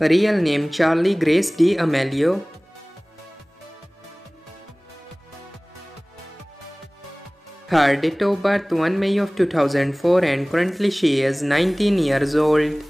Real name Charli Grace D'Amelio. Her date of birth 1 May of 2004 and currently she is 19 years old.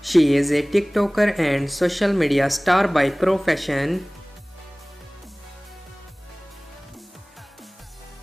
She is a TikToker and social media star by profession.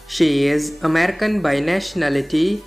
She is American by nationality.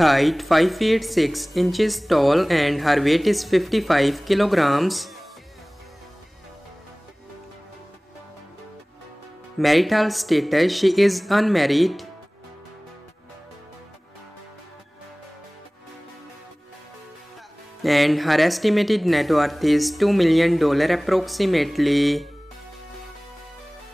Height 5 feet 6 inches tall and her weight is 55 kilograms. Marital status she is unmarried. And her estimated net worth is $2 million approximately.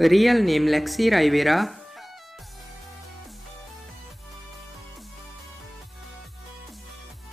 Real name Lexi Rivera.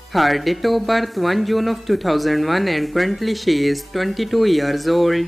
Her date of birth 1 June of 2001 and currently she is 22 years old.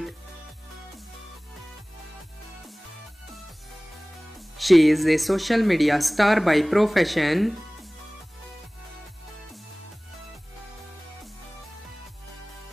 She is a social media star by profession.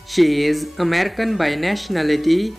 She is American by nationality.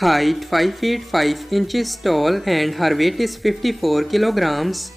Height 5 feet 5 inches tall and her weight is 54 kilograms.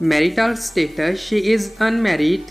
Marital status she is unmarried.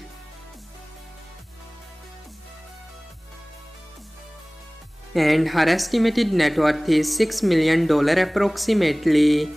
And her estimated net worth is $6 million approximately.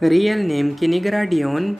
Real name Kinigra Deon.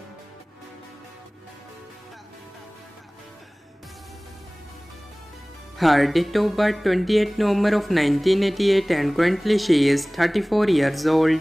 Her date of birth 28 November of 1988 and currently she is 34 years old.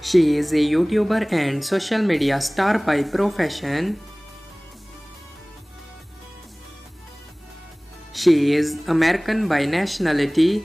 She is a YouTuber and social media star by profession. She is American by nationality.